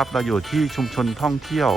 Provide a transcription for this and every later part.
นะครับ เราอยู่ที่ชุมชนท่องเที่ยว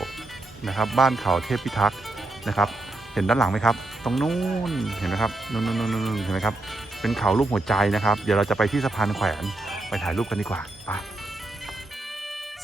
นะครับ บ้านเขาเทพพิทักษ์นะครับ เห็นด้านหลังไหมครับ ตรงนู้นเห็นไหมครับนู้นนู้นนู้นเห็นไหมครับ เป็นเขารูปหัวใจนะครับ เดี๋ยวเราจะไปที่สะพานแขวนไปถ่ายรูปกันดีกว่าไป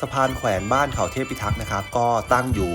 สะพานแขวนบ้านเขาเทพพิทักษ์นะครับ ก็ตั้งอยู่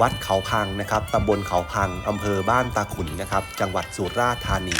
วัดเขาพังนะครับตำบลเขาพังอำเภอบ้านตาขุนนะครับ จังหวัดสุราษฎร์ธานี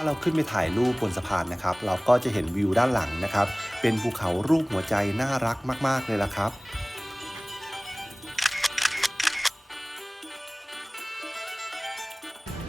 ถ้าเราขึ้นไปถ่ายรูปบนสะพานนะครับ เราก็จะเห็นวิวด้านหลังนะครับ เป็นภูเขารูปหัวใจน่ารักมาก ๆ เลยละครับ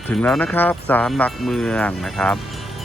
ถึงแล้วนะครับศาลหลักเมืองนะครับ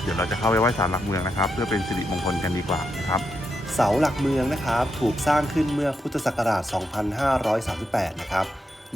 เดี๋ยวเราจะเข้าไปไหว้ศาลหลักเมืองนะครับ เพื่อเป็นสิริมงคลกันดีกว่านะครับ เสาหลักเมืองนะครับ ถูกสร้างขึ้นเมื่อพุทธศักราช 2538 นะครับ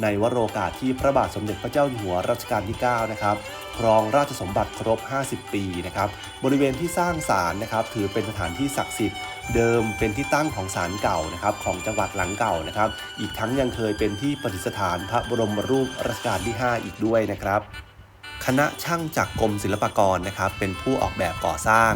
ในวโรกาสที่พระบาทสมเด็จพระเจ้าอยู่หัวรัชกาลที่ 9 นะครับครองราชสมบัติครบ 50 ปีนะครับบริเวณที่สร้างศาลนะครับถือเป็นสถานที่ศักดิ์สิทธิ์เดิมเป็นที่ตั้งของศาลเก่านะครับของจังหวัดหลังเก่านะครับ อีกทั้งยังเคยเป็นที่ประดิษฐานพระบรมรูปรัชกาลที่ 5 อีกด้วยนะครับ คณะช่างจากกรมศิลปากรนะครับเป็นผู้ออกแบบก่อสร้าง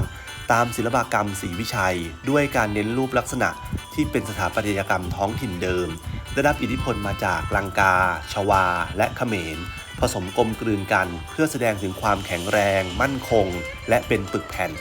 ตามศิลปกรรมศรีวิชัย ด้วยการเน้นรูปลักษณะที่เป็นสถาปัตยกรรมท้องถิ่นเดิม ได้รับอิทธิพลมาจากลังกา ชวา และเขมร ผสมกลมกลืนกันเพื่อแสดงถึงความแข็งแรง มั่นคง และเป็นปึกแผ่น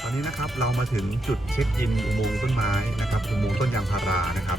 ตอนนี้นะครับเรามาถึงจุดเช็คอินอุโมงค์ต้นไม้นะครับอุโมงค์ต้นยางพารานะครับ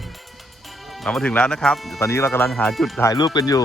เรามาถึงแล้วนะครับเดี๋ยวตอนนี้เรากำลังหาจุดถ่ายรูปกันอยู่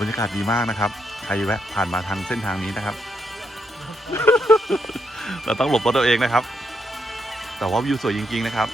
บรรยากาศดีมากนะครับ ใครแวะผ่านมาทางเส้นทางนี้นะครับ เราต้องหลบรถตัวเองนะครับ แต่ว่าวิวสวยจริง ๆ นะครับ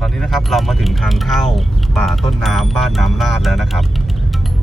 ตอนนี้นะครับเรามาถึงทางเข้าป่าต้นน้ำบ้านน้ำลาดแล้วนะครับ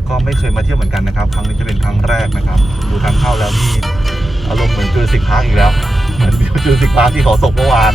ก็ไม่เคยมาเที่ยวเหมือนกันนะครับ ครั้งนี้จะเป็นครั้งแรกนะครับ ดูทางเข้าแล้วนี่ สิกพาร์กอีกแล้วเหมือนจูสิกพาร์กที่เขาศกเมื่อวาน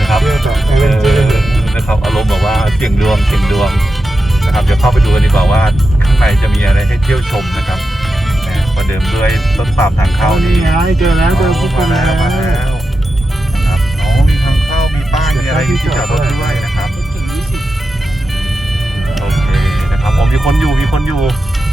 นะครับเที่ยวแบบเอเอเวนเจอร์อนะครับอารมณ์แบบว่าเสียงดวงเสียงดวงนะครับเดี๋ยวเข้าไปดูกันดีกว่าว่าข้างในจะมีอะไรให้เที่ยวชมนะครับแหมประเดิมด้วยต้นปาล์มทางเข้านี่นี่ไงเจอแล้วเจอพวกกันมาแล้วมาแล้วนะครับอ๋อมีทางเข้ามีป้ายมีอะไรที่จอดรถด้วยนะครับโอเคนะครับผมมีคนอยู่มีคนอยู่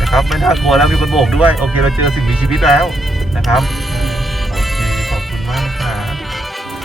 นะครับไม่น่ากลัวแล้วมีคนโบกด้วย โอเคเราเจอสิ่งมีชีวิตแล้วนะครับ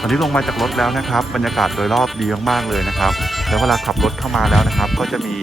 อนนี้ลงมาจากรถแล้วนะครับ บรรยากาศโดยรอบดีมากๆเลยนะครับ แล้วเวลาขับรถเข้ามาแล้วนะครับ ก็จะมี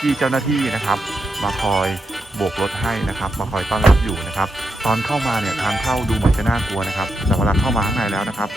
พี่ๆเจ้าหน้าที่นะครับ มาคอยโบกรถให้นะครับ มาคอยต้อนรับอยู่นะครับ ตอนเข้ามาเนี่ยทางเข้าดูเหมือนจะน่ากลัวนะครับ แต่เวลาเข้ามาข้างในแล้วนะครับ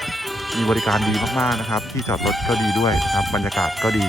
มีบริการดีมากๆนะครับ ที่จอดรถก็ดีด้วยนะครับ บรรยากาศก็ดี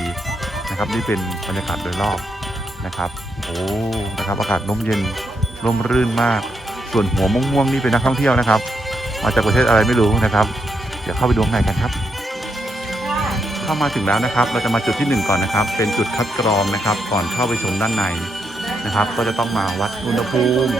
นะครับ นี่เป็นบรรยากาศโดยรอบนะครับโอ้นะครับ อากาศร่มเย็นร่มรื่นมาก ส่วนหัวม่วงๆนี่เป็นนักท่องเที่ยวนะครับ มาจากประเทศอะไรไม่รู้นะครับ ดี๋ยวเข้าไปดูข้างในกันครับ เข้ามาถึงแล้วนะครับ เราจะมาจุดที่หนึ่งก่อนนะครับ เป็นจุดคัดกรองนะครับ ก่อนเข้าไปชมด้านในนะครับ ก็จะต้องมาวัดอุณหภูมิ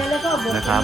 นะครับ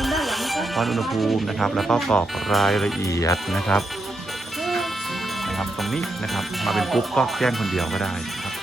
วัดอุณหภูมินะครับ แล้วก็กรอกรายละเอียดนะครับนะครับตรงนี้นะครับ มาเป็นกรุ๊ปก็แจ้งคนเดียวก็ได้ครับ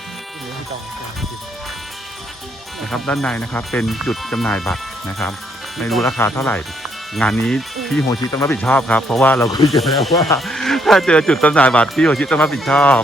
นะครับ ด้านในนะครับเป็นจุดจำหน่ายบัตรนะครับ ไม่รู้ราคาเท่าไหร่ งานนี้พี่โฮชิต้องรับผิดชอบครับ เพราะว่าเราคุยกันแล้วว่า ถ้าเจอจุดจำหน่ายบัตรพี่โฮชิต้องรับผิดชอบ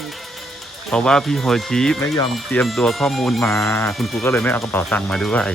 เพราะว่าพี่โฮชิไม่ยอมเตรียมตัวข้อมูลมา คุณครูก็เลยไม่เอากระเป๋าตังค์มาด้วย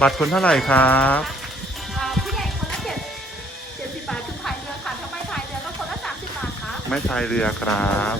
บัตรคนเท่าไหร่ครับ อ่าผู้ใหญ่คนละเจ็ดเจ็ดสิบบาทคือพายเรือค่ะถ้าไม่พายเรือก็คนละสามสิบบาทค่ะไม่พายเรือครับ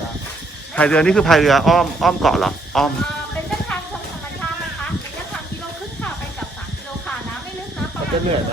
พายเรือนี่คือพายเรืออ้อมอ้อมเกาะเหรออ้อม อ่าเป็นเส้นทางชมธรรมชาตินะคะระยะทางกิโลครึ่งค่ะไปกลับสามกิโลค่ะน้ำไม่ลึกนะประมาณจะเหนื่อยไหม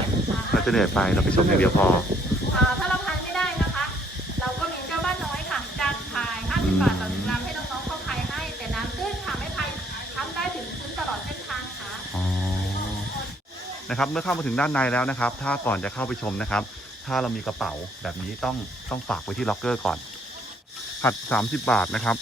เราจะเหนื่อยไปเราไปชมอย่างเดียวพอ ลอดเส้นทางค่ะอ๋อนะครับเมื่อเข้ามาถึงด้านในแล้วนะครับ ถ้าก่อนจะเข้าไปชมนะครับ ถ้าเรามีกระเป๋าแบบนี้ต้องต้องฝากไว้ที่ล็อกเกอร์ก่อนหัด30 บาทนะครับ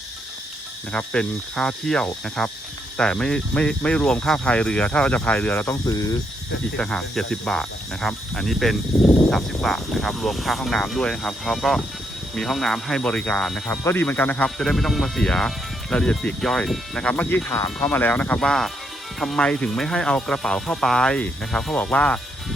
นะครับ เป็นค่าเที่ยวนะครับ แต่ไม่ไม่ไม่รวมค่าพายเรือ ถ้าเราจะพายเรือเราต้องซื้ออีกต่างหาก70 บาทนะครับ อันนี้เป็น 30 บาทนะครับ รวมค่าห้องน้ำด้วยนะครับเขาก็มีห้องน้ำให้บริการนะครับ ก็ดีเหมือนกันนะครับ จะได้ไม่ต้องมาเสีย รายละเอียดปลีกย่อยนะครับเมื่อกี้ถามเข้ามาแล้วนะครับว่าทำไมถึงไม่ให้เอากระเป๋าเข้าไปนะครับเขาบอกว่า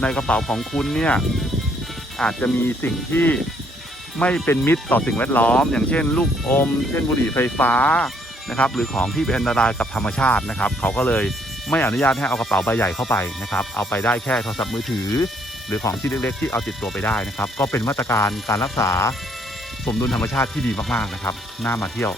ในกระเป๋าของคุณเนี่ยอาจจะมีสิ่งที่ไม่เป็นมิตรต่อสิ่งแวดล้อม อย่างเช่น ลูกอม เช่นบุหรี่ไฟฟ้านะครับหรือของที่เป็นอันตรายกับธรรมชาตินะครับ เขาก็เลยไม่อนุญาตให้เอากระเป๋าใบใหญ่เข้าไปนะครับเอาไปได้แค่โทรศัพท์มือถือ หรือของที่เล็กๆที่เอาติดตัวไปได้นะครับ ก็เป็นมาตรการการรักษาสมดุลธรรมชาติที่ดีมากๆนะครับน่ามาเที่ยว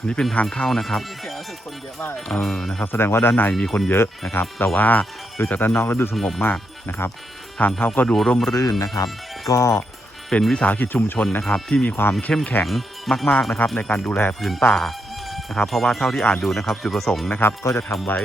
อันนี้เป็นทางเข้านะครับมีเสียงรู้สึกคนเยอะมากเลยเออนะครับ แสดงว่าด้านในมีคนเยอะนะครับ แต่ว่าดูจากด้านนอกแล้วดูสงบมากนะครับ ทางเข้าก็ดูร่มรื่นนะครับ ก็เป็นวิสาหกิจชุมชนนะครับ ที่มีความเข้มแข็งมากๆนะครับ ในการดูแลพื้นป่านะครับ เพราะว่าเท่าที่อ่านดูนะครับ จุดประสงค์นะครับ ก็จะทำไว้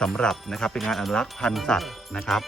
สำหรับนะครับ เป็นงานอนุรักษ์พันธุ์สัตว์นะครับ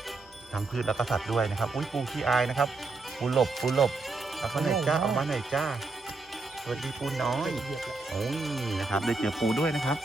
ทั้งพืชและก็สัตว์ด้วยนะครับ อุ้ยปูขี้อายนะครับปูหลบปูหลบเอามาไหนอยจ้าเอามาไหนอยจ้า สวัสดีปูน้อยโอ้ยนะครับ ได้เจอปูด้วยนะครับ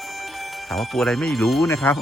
ถามว่าปูอะไรไม่รู้นะครับ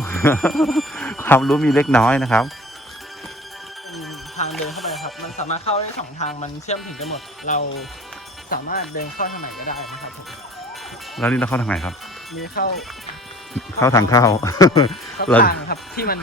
ความรู้มีเล็กน้อยนะครับเป็นทางเดินเข้าไปครับ มันสามารถเข้าได้สองทางมันเชื่อมถึงกันหมด เราสามารถเดินเข้าทางไหนก็ได้นะครับผมแล้วนี่เราเข้าทางไหนครับมีเข้า เข้าทางเข้าเข้าเราทางครับ ที่มัน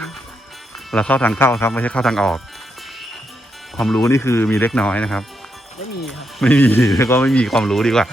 เราเข้าทางเข้าครับไม่ใช่เข้าทางออก ความรู้นี่คือมีเล็กน้อยนะครับ ไม่มีครับไม่มีแล้วก็ไม่มีความรู้ดีกว่า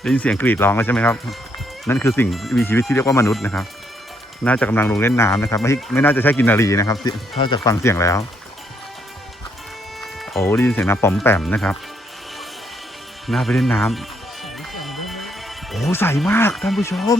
ได้ยินเสียงกรีดร้องแล้วใช่ไหมครับ นั่นคือสิ่งมีชีวิตที่เรียกว่ามนุษย์นะครับ น่าจะกำลังลงเล่นน้ำนะครับ ไม่ไม่น่าจะใช่กินนารีนะครับเสียถ้าจะฟังเสียงแล้ว โอ้ได้ยินเสียงน้ำป๋อมแปมนะครับน่าไปเล่นน้ำโอ้ใสมากท่านผู้ชม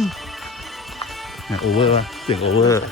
เนี่ยโอเวอร์วะเสียงโอเวอร์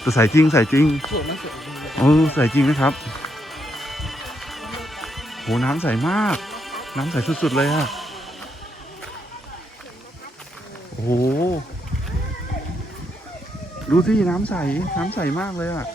แต่ใสจริงใสจริงสวยมันสวยจริงเลยโอ้ใสจริงนะครับ โหน้ำใสมาก น้ำใสสุดๆเลยอะโอ้โห ดูสิน้ำใส น้ำใสมากเลยอะ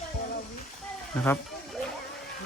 นะครับ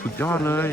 สุดยอดเลย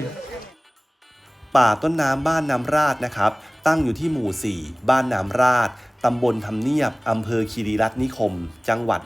ป่าต้นน้ำบ้านน้ำราดนะครับ ตั้งอยู่ที่หมู่ 4 บ้านน้ำราดตำบลทำเนียบอำเภอคีรีรัตน์นิคม จังหวัด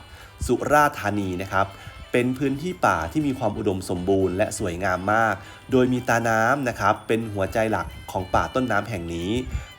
สุราษฎร์ธานีนะครับ เป็นพื้นที่ป่าที่มีความอุดมสมบูรณ์และสวยงามมาก โดยมีตาน้ำนะครับเป็นหัวใจหลักของป่าต้นน้ำแห่งนี้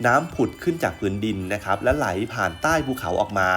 น้ำผุดขึ้นจากพื้นดินนะครับและไหลผ่านใต้ภูเขาออกมา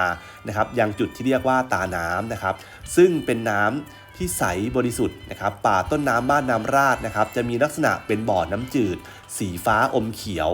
นะครับยังจุดที่เรียกว่าตาน้ำนะครับ ซึ่งเป็นน้ำที่ใสบริสุทธิ์นะครับป่าต้นน้ำบ้านน้ำราดนะครับจะมีลักษณะเป็นบ่อน้ำจืด สีฟ้าอมเขียว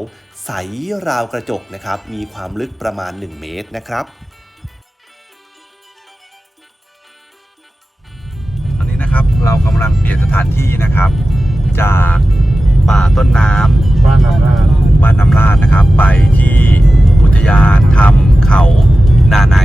ใสราวกระจกนะครับมีความลึกประมาณ 1 เมตรนะครับ เรากำลังเปลี่ยนสถานที่นะครับ จากป่าต้นน้ำบ้านน้ำราดบ้านน้ำราดนะครับ ไปที่อุทยานธรรมเขานาใน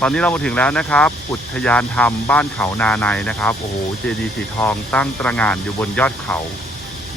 ตอนนี้เรามาถึงแล้วนะครับ อุทยานธรรมบ้านเขานาในนะครับโอ้โหเจดีย์สีทองตั้งตระหง่านอยู่บนยอดเขา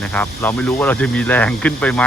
นะครับ เราไม่รู้ว่าเราจะมีแรงขึ้นไปไหม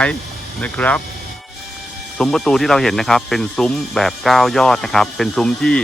นะครับซุ้มประตูที่เราเห็นนะครับ เป็นซุ้มแบบ 9 ยอดนะครับ เป็นซุ้มที่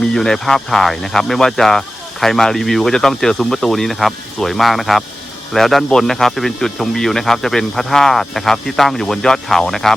มีอยู่ในภาพถ่ายนะครับ ไม่ว่าจะ ใครมารีวิวก็จะต้องเจอซุ้มประตูนี้นะครับสวยมากนะครับ แล้วด้านบนนะครับจะเป็นจุดชมวิวนะครับจะเป็นพระธาตุนะครับที่ตั้งอยู่บนยอดเขานะครับ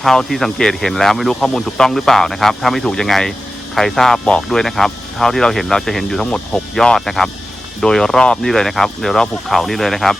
เท่าที่สังเกตเห็นแล้วไม่รู้ข้อมูลถูกต้องหรือเปล่านะครับ ถ้าไม่ถูกยังไงใครทราบบอกด้วยนะครับ เท่าที่เราเห็นเราจะเห็นอยู่ทั้งหมด 6 ยอดนะครับ โดยรอบนี่เลยนะครับโดยรอบภูเขานี่เลยนะครับ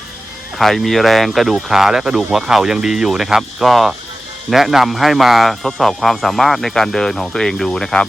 ใครมีแรงกระดูกขาและกระดูกหัวเข่ายังดีอยู่นะครับ ก็แนะนำให้มาทดสอบความสามารถในการเดินของตัวเองดูนะครับ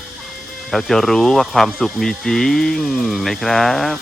แล้วจะรู้ว่าความสุขมีจริงนะครับ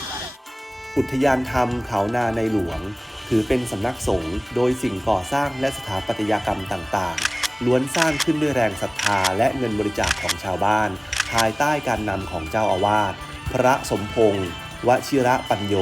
อุทยานธรรมเขานาในหลวง ถือเป็นสำนักสงฆ์โดยสิ่งก่อสร้างและสถาปัตยกรรมต่างๆ ล้วนสร้างขึ้นด้วยแรงศรัทธาและเงินบริจาคของชาวบ้าน ภายใต้การนำของเจ้าอาวาสพระสมพงษ์วชิระปัญโย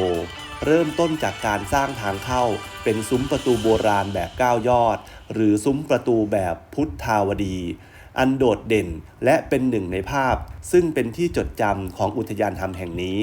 เริ่มต้นจากการสร้างทางเข้า เป็นซุ้มประตูโบราณแบบ 9 ยอด หรือซุ้มประตูแบบพุทธาวดี อันโดดเด่นและเป็นหนึ่งในภาพ ซึ่งเป็นที่จดจำของอุทยานธรรมแห่งนี้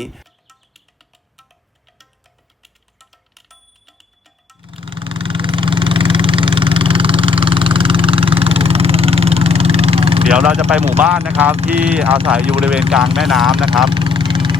เดี๋ยวเราจะไปหมู่บ้านนะครับ ที่อาศัยอยู่บริเวณกลางแม่น้ำนะครับ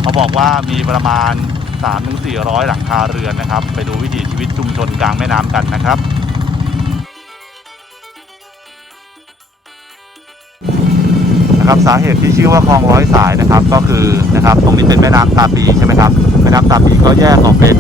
เขาบอกว่ามีประมาณ 3-400 หลังคาเรือนนะครับ ไปดูวิถีชีวิตชุมชนกลางแม่น้ำกันนะครับ นะครับสาเหตุที่ชื่อว่าคลองร้อยสายนะครับก็คือนะครับตรงนี้เป็นแม่น้ำตาปีใช่ไหมครับแม่น้ำตาปีก็แยกออกเป็น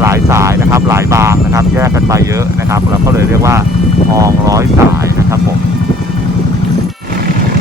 หลายสายนะครับ หลายบางนะครับ แยกกันไปเยอะนะครับเราก็เลยเรียกว่าคลองร้อยสายนะครับผม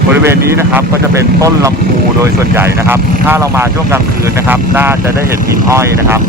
บริเวณนี้นะครับก็จะเป็นต้นลำพูโดยส่วนใหญ่นะครับ ถ้าเรามาช่วงกลางคืนนะครับ น่าจะได้เห็นหิ่งห้อยนะครับ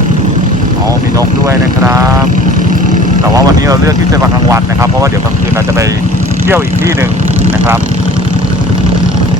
อ๋อมีนกด้วยนะครับ แต่ว่าวันนี้เราเลือกที่จะมากลางวันนะครับ เพราะว่าเดี๋ยวกลางคืนเราจะไปเที่ยวอีกที่หนึ่งนะครับ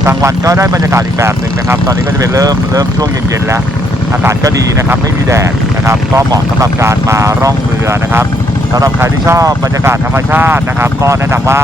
กลางวันก็ได้บรรยากาศอีกแบบหนึ่งนะครับ ตอนนี้ก็จะเป็นเริ่มเริ่มช่วงเย็นๆแล้ว อากาศก็ดีนะครับ ไม่มีแดดนะครับ ก็เหมาะสำหรับการมาร่องเรือนะครับสำหรับใครที่ชอบบรรยากาศธรรมชาตินะครับ ก็แนะนำว่า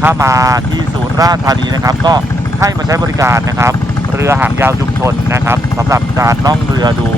ถ้ามาที่ศูนย์ราชธานีนะครับ ก็ให้มาใช้บริการนะครับ เรือหางยาวชุมชนนะครับสำหรับการล่องเรือดู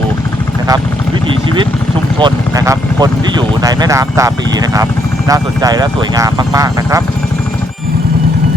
นะครับ วิถีชีวิตชุมชนนะครับ คนที่อยู่ในแม่น้ำตาปีนะครับ น่าสนใจและสวยงามมาก ๆนะครับ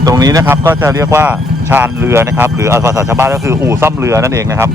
ตรงนี้นะครับก็จะเรียกว่า ชานเรือนะครับ หรือภาษาชาวบ้านก็คืออู่ซ่อมเรือนั่นเองนะครับ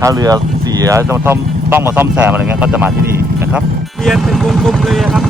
ถ้าเรือเสียต้องต้องต้องมาซ่อมแซมอะไรเงี้ยก็จะมาที่นี่นะครับเวียนเป็นวงกลมเลยครับ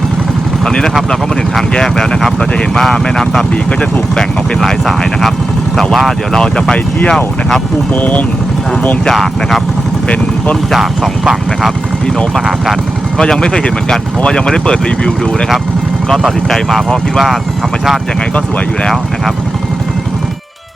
ตอนนี้นะครับเราก็มาถึงทางแยกแล้วนะครับ เราจะเห็นว่าแม่น้ำตาปีก็จะถูกแบ่งออกเป็นหลายสายนะครับ แต่ว่าเดี๋ยวเราจะไปเที่ยวนะครับอุโมงค์อุโมงค์จากนะครับ เป็นต้นจากสองฝั่งนะครับที่โน้มมาหากัน ก็ยังไม่เคยเห็นเหมือนกัน เพราะว่ายังไม่ได้เปิดรีวิวดูนะครับ ก็ตัดสินใจมาเพราะคิดว่าธรรมชาติยังไงก็สวยอยู่แล้วนะครับ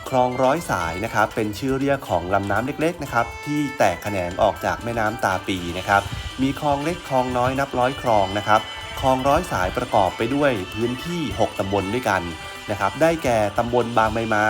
คลองร้อยสายนะครับเป็นชื่อเรียกของลำน้ำเล็กๆนะครับที่แตกแขนงออกจากแม่น้ำตาปีนะครับมีคลองเล็กคลองน้อยนับร้อยคลองนะครับคลองร้อยสายประกอบไปด้วยพื้นที่ 6ตำบลด้วยกันนะครับได้แก่ตำบลบางใบไม้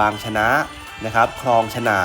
บางชนะนะครับคลองชนา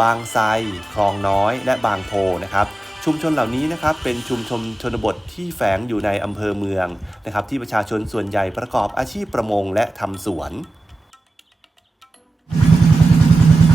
บางไทรคลองน้อย และบางโพนะครับชุมชนเหล่านี้นะครับเป็นชุมชนชนบทที่แฝงอยู่ในอำเภอเมืองนะครับที่ประชาชนส่วนใหญ่ประกอบอาชีพประมงและทำสวน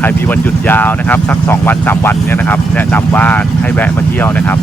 ใครมีวันหยุดยาวนะครับ สัก 2 วันสามวันเนี่ยนะครับแนะนำว่าให้แวะมาเที่ยวนะครับ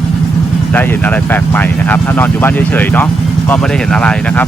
ได้เห็นอะไรแปลกใหม่นะครับ ถ้านอนอยู่บ้านเฉยๆเนาะก็ไม่ได้เห็นอะไรนะครับ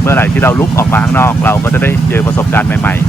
เมื่อไหร่ที่เราลุกออกมาข้างนอก เราก็จะได้เจอประสบการณ์ใหม่ ๆ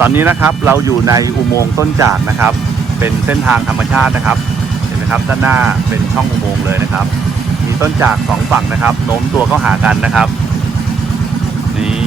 ตอนนี้นะครับเราอยู่ในอุโมงค์ต้นจากนะครับ เป็นเส้นทางธรรมชาตินะครับ เห็นไหมครับด้านหน้าเป็นช่องอุโมงค์เลยนะครับ มีต้นจากสองฝั่งนะครับโน้มตัวเข้าหากันนะครับ นี่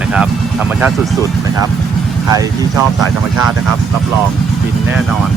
นะครับ ธรรมชาติสุดๆนะครับ ใครที่ชอบสายธรรมชาตินะครับ รับรองฟินแน่นอน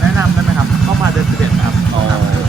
แนะนำได้ไหมครับเข้ามาเดินสิบเอ็ดครับ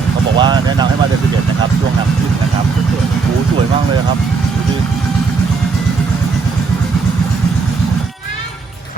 เขาบอกว่าแนะนำให้มาเดือนสิบเอ็ดนะครับ ช่วงน้ำขึ้นนะครับโอ้สวยมากเลยครับ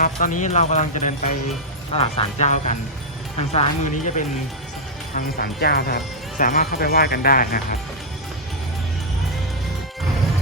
ครับ ตอนนี้เรากำลังจะเดินไปตลาดสารเจ้ากัน ทางซ้ายมือนี้จะเป็นทางสารเจ้าครับ สามารถเข้าไปไหว้กันได้นะครับ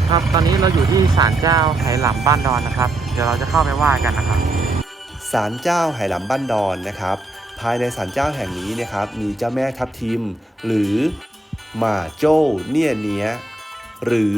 ครับตอนนี้เราอยู่ที่ศาลเจ้าไหหลำบ้านดอนนะครับ เดี๋ยวเราจะเข้าไปไหว้กันนะครับศาลเจ้าไหหลำบ้านดอนนะครับ ภายในศาลเจ้าแห่งนี้นะครับ มีเจ้าแม่ทับทิม หรือหมาโจ้เนียเนียหรือ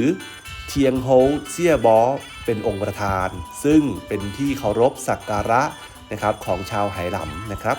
เทียงโฮเซียบอ เป็นองค์ประธาน ซึ่งเป็นที่เคารพสักการะนะครับของชาวไหหลำนะครับ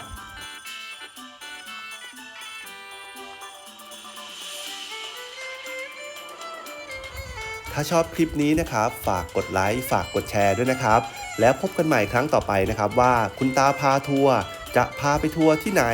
ถ้าชอบคลิปนี้นะครับ ฝากกดไลค์ ฝากกดแชร์ด้วยนะครับ แล้วพบกันใหม่ครั้งต่อไปนะครับว่าคุณตาพาทัวร์จะพาไปทัวร์ที่ไหน